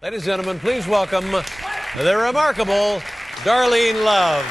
Ladies and gentlemen, please welcome the remarkable Darlene Love.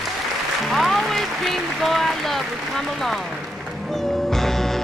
Always dreamed the boy I love would come along.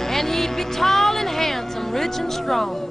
And he'd be tall and handsome, rich and strong.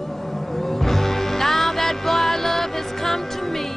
Now that boy I love has come to me.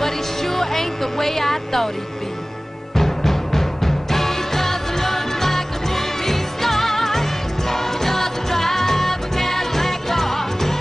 But he sure ain't the way I thought he'd be.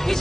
He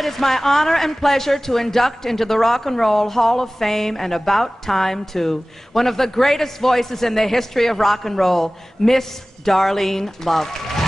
it is my honor and pleasure to induct into the Rock and Roll Hall of Fame and about time too, one of the greatest voices in the history of rock and roll, Miss Darlene Love.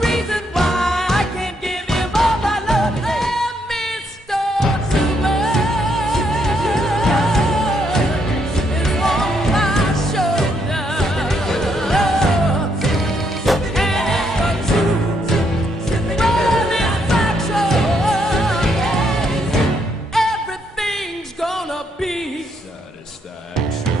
Satisfaction.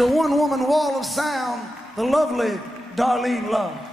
A one woman wall of sound, the lovely Darlene Love.